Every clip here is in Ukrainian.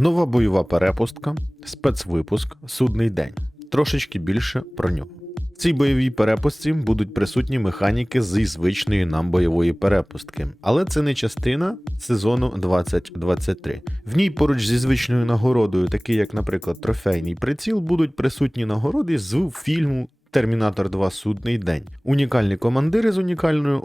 Нова бойова перепустка, спецвипуск, судний день. Трошечки більше про нього. В цій бойовій перепустці будуть присутні механіки зі звичної нам бойової перепустки, але це не частина сезону 2023. В ній поруч зі звичною нагородою, такі як, наприклад, трофейний приціл, будуть присутні нагороди з фільму. Термінатор 2 судний день. Унікальні командири з унікальною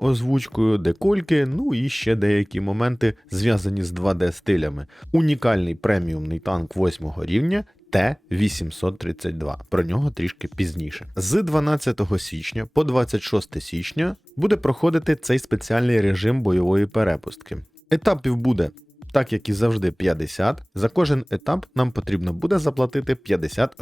озвучкою, декольки, ну і ще деякі моменти зв'язані з 2D стилями. Унікальний преміумний танк 8 рівня Т-832. Про нього трішки пізніше. З 12 січня по 26 січня буде проходити цей спеціальний режим бойової перепустки. Етапів буде. Так як і завжди 50, за кожен етап нам потрібно буде заплатити 50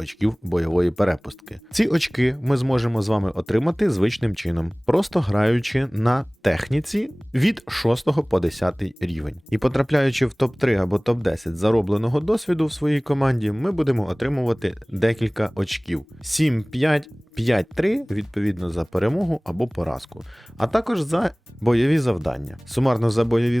очків бойової перепустки. Ці очки ми зможемо з вами отримати звичним чином, просто граючи на техніці від 6 по 10 рівень. І потрапляючи в топ-3 або топ-10 заробленого досвіду в своїй команді, ми будемо отримувати декілька очків: 7, 5, 5-3, відповідно за перемогу або поразку, а також за бойові завдання. Сумарно за бойові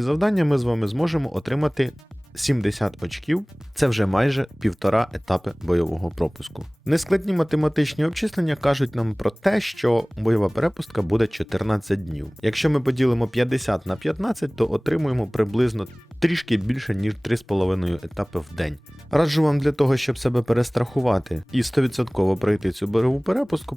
завдання ми з вами зможемо отримати 70 очків, це вже майже півтора етапи бойового пропуску. Нескладні математичні обчислення кажуть нам про те, що бойова перепустка буде 14 днів. Якщо ми поділимо 50 на 15, то отримуємо приблизно трішки більше, ніж 3,5 етапи в день. Раджу вам для того, щоб себе перестрахувати і 100% пройти цю бойову перепустку,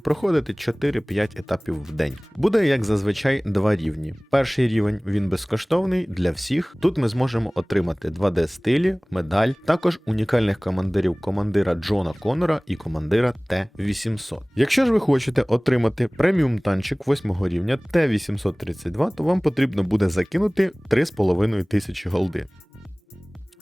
проходити 4-5 етапів в день. Буде, як зазвичай, два рівні. Перший рівень він безкоштовний для всіх. Тут ми зможемо отримати 2D стилі, медаль, також унікальних командирів командира Джона Конора і командира Т-800. Якщо ж ви хочете отримати преміум танчик 8 рівня Т-832, то вам потрібно буде закинути 3,5 тисячі голди.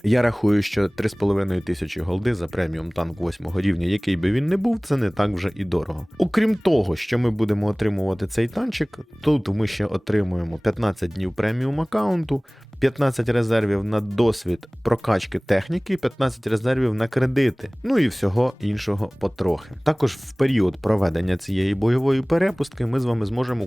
Я рахую, що 3,5 тисячі голди за преміум танк 8 рівня, який би він не був, це не так вже і дорого. Окрім того, що ми будемо отримувати цей танчик, тут ми ще отримуємо 15 днів преміум аккаунту, 15 резервів на досвід прокачки техніки, 15 резервів на кредити, ну і всього іншого потрохи. Також в період проведення цієї бойової перепустки ми з вами зможемо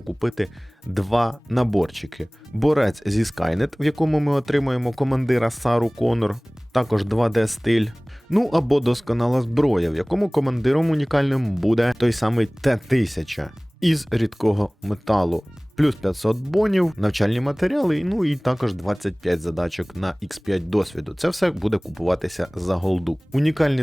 купити два наборчики: борець зі Skynet, в якому ми отримаємо командира Сару Конор, також 2D стиль. Ну або досконала зброя, в якому командиром унікальним буде той самий Т-1000 із рідкого металу. Плюс 500 бонів, навчальні матеріали, ну і також 25 задачок на X5 досвіду. Це все буде купуватися за голду. Унікальні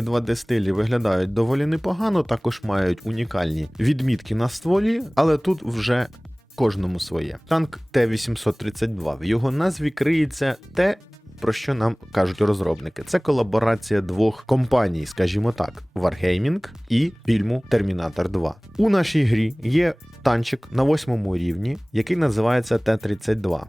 2D стилі виглядають доволі непогано, також мають унікальні відмітки на стволі, але тут вже кожному своє. Танк Т-832. В його назві криється те, про що нам кажуть розробники. Це колаборація двох компаній, скажімо так, Wargaming і фільму Термінатор 2. У нашій грі є танчик на восьмому рівні, який називається Т-32.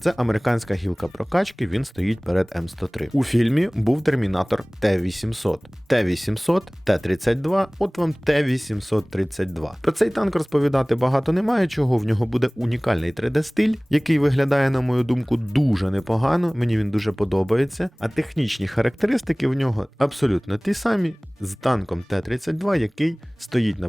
Це американська гілка прокачки, він стоїть перед М103. У фільмі був термінатор Т-800. Т-800, Т-32, от вам Т-832. Про цей танк розповідати багато немає чого. В нього буде унікальний 3D-стиль, який виглядає, на мою думку, дуже непогано. Мені він дуже подобається. А технічні характеристики в нього абсолютно ті самі з танком Т-32, який стоїть на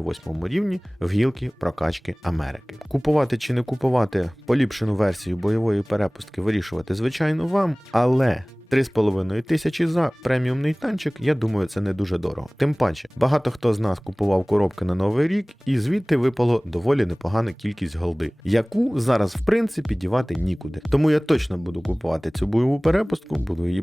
восьмому рівні в гілки прокачки Америки. Купувати чи не купувати поліпшену версію бойової перепустки вирішувати, звичайно, вам, але 3,5 тисячі за преміумний танчик, я думаю, це не дуже дорого. Тим паче, багато хто з нас купував коробки на новий рік, і звідти випало доволі непогана кількість голди, яку зараз, в принципі, дівати нікуди. Тому я точно буду купувати цю бойову перепустку, буду її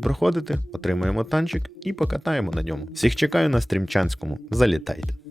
проходити, отримаємо танчик і покатаємо на ньому. Всіх чекаю на стрімчанському. Залітайте.